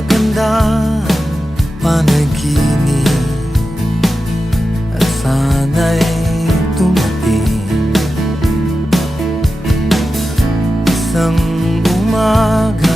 magandang panaginip. At sana'y tumating. Isang umaga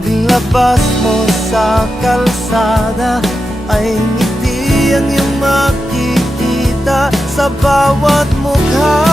paglabas mo sa kalsada Ay ngiti ang iyong makikita Sa bawat mukha.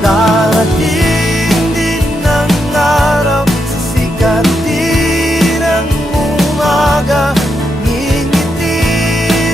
Darating din ang araw Sa sikat din ang umaga. Ngingiti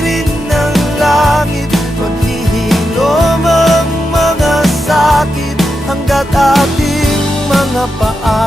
rin ng langit Maghihilom ang mga sakit. Hanggat ating mga paay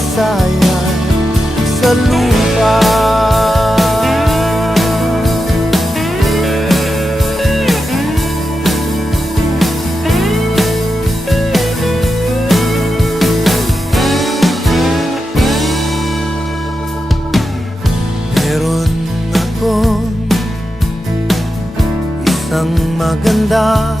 isang maganda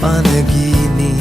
panaginip.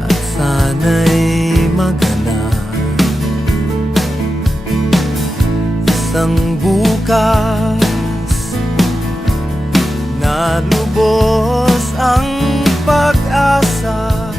At sana'y maganap Isang bukas na lubos ang pag-asa.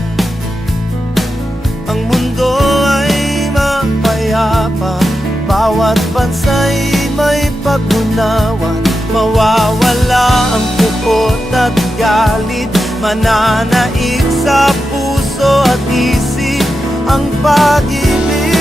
Ang mundo ay mapayapa. Bawat bansa'y may pagmunawan Mawawala ang pukot at galit. Mananaig sa puso at isip Ang pag-ibig.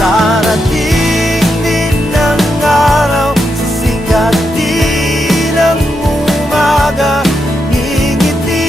Darating din ang araw Sa sikat din ang umaga. Ngingiti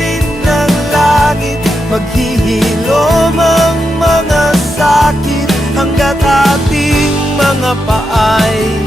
rin ng langit Maghihilom ang mga sakit. Hanggat ating mga paay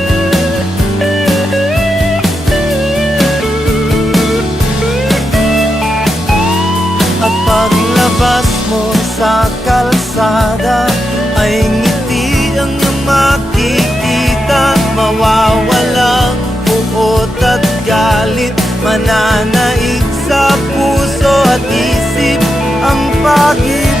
pag-ibig.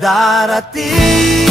Darating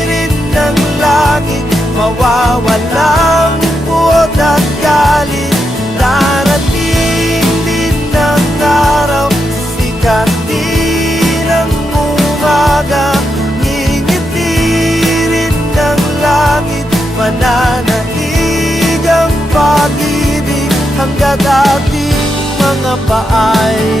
Hanggat ating mga paay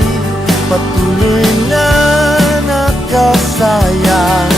Patuloy na nakasayang